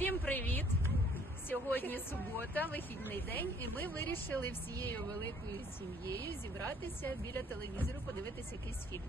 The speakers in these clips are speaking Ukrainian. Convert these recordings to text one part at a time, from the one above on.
Всім привіт! Сьогодні субота, вихідний день, і ми вирішили всією великою сім'єю зібратися біля телевізору, подивитися якийсь фільм.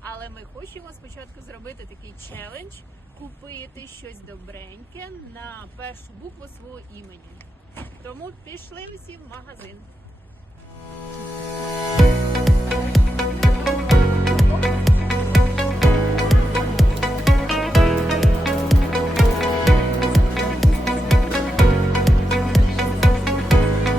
Але ми хочемо спочатку зробити такий челендж, купити щось добреньке на першу букву свого імені. Тому пішли всі в магазин.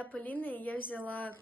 Я Полина, и я взяла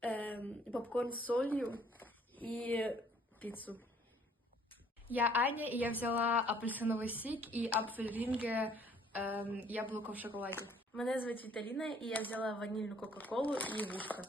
эм, попкорн с солью и пиццу. Я Аня, и я взяла апельсиновый сік і апфельрінге ем, яблуко в шоколаді. Мене звуть Віталіна, і я взяла ванільну Кока-Колу і вушка.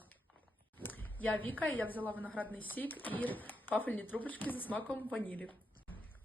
Я Віка, і я взяла виноградний сік і вафельні трубочки зі смаком ванілі.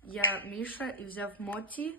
Я Міша і взяв моті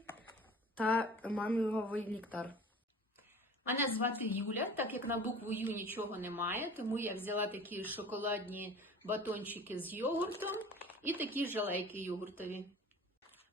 та манговий нектар. Мене звати Юля, так як на букву Ю нічого немає, тому я взяла такі шоколадні батончики з йогуртом і такі жалейки йогуртові.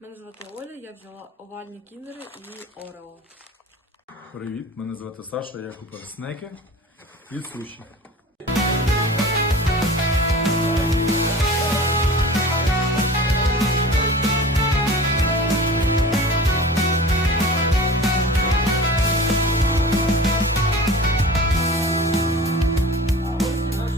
Мене звати Оля, я взяла овальні кіндери і Орео. Привіт, мене звати Саша, я купив снеки і суші.